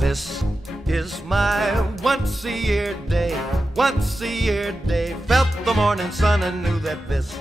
This is my once a year day, once a year day. Felt the morning sun and knew that this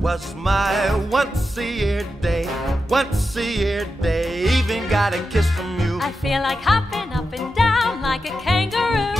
was my once a year day, once a year day. Even got a kiss from you. I feel like hopping up and down like a kangaroo.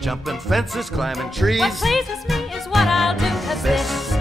Jumping fences, climbing trees. What pleases me is what I'll do, cause this, this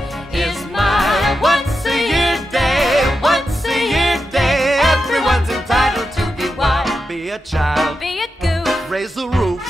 be a child, be a goof, raise the roof.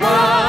Once a year.